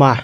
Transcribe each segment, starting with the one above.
มา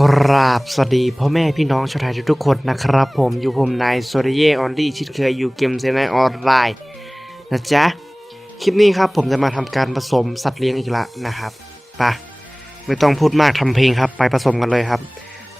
กราบสวัสดีพ่อแม่พี่น้องชาวไทยทุกคนนะครับผมอยู่ผมนายโซเดเยออนดี้ชิดเคยอยู่เกมเซนไนออนไลน์นะจ๊ะ คลิปนี้ครับผมจะมาทำการผสมสัตว์เลี้ยงอีกละนะครับไปะไม่ต้องพูดมากทำเพลงครับ ไปผสมกันเลยครับ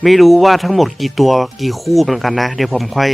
ไม่รู้ว่าทั้งหมดกี่ตัวกี่คู่เหมือนกันนะ เดี๋ยวผมค่อย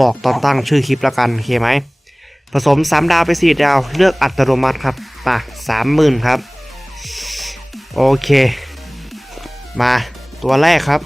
บอกตอนตั้งชื่อคลิปละกันโอเคไหมผสม 3 ดาวไป 4 ดาว เลือกอัตโนมัติครับป่ะสามหมื่นครับ โอเค มาตัวแรกครับ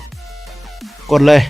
กดเลย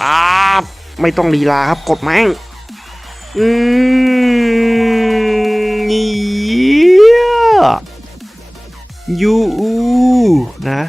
ป๊าบไม่ต้องลีลาครับ กดแม่งอืมเยี่ยยูอูนะ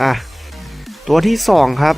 อะ ตัวที่สองครับ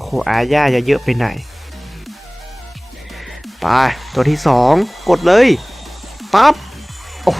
โหอาญาจะเยอะไปไหนไปตัวที่สองกดเลย ปั๊บ โอ้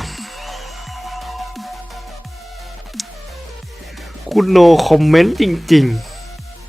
คุณโนคอมเมนต์จริง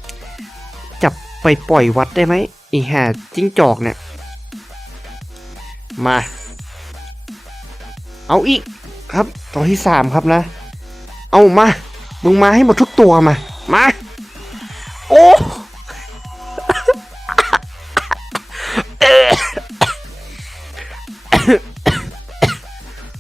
ๆ จับไปปล่อยวัดได้ไหมอีห่าจิ้งจอกเนี่ย มา เอาอีกครับตัวที่สามครับนะ เอามา มึงมาให้หมดทุกตัวมา มา โอ้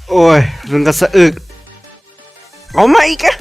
โอ้ยมันก็สะอึก เอามาอีกอะ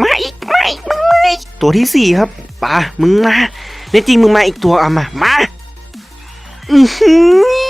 มาอีกมาอีกมึงมาอีกตัวที่สี่ครับป่ามึงมาในจริงมึงมาอีกตัวเอามามาอือหือ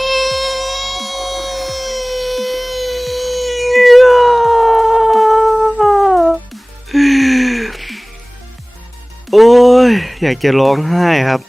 โอ้ย อยากจะร้องไห้ครับ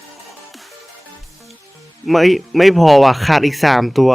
ไม่ไม่พอว่ะขาดอีกสามตัว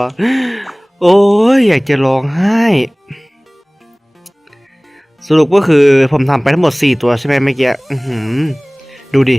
โอ้ย อยากจะร้องไห้ สรุปก็คือผมทำไปทั้งหมด 4 ตัวใช่ไหมเมื่อกี้ดูดิ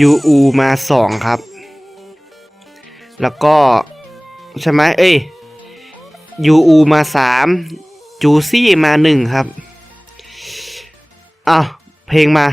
ยูอดูดิ UU มา 2 ครับ แล้วก็ ใช่ไหมเอ้ย UU มา 3 จูซี่มา 1 ครับอ้าวเพลงมา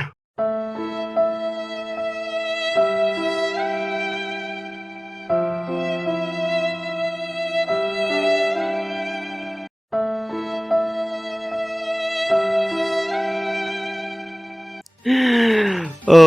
โอ้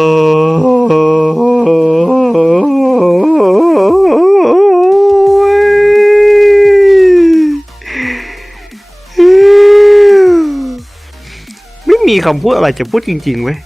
ไม่มีคำพูดอะไรจะพูดจริงๆเว้ย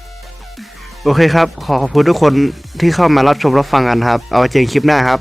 โอเคครับ ขอขอบคุณทุกคนที่เข้ามารับชมรับฟังกันครับ เอาไว้เจอกันคลิปหน้าครับ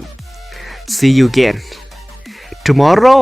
see you again tomorrow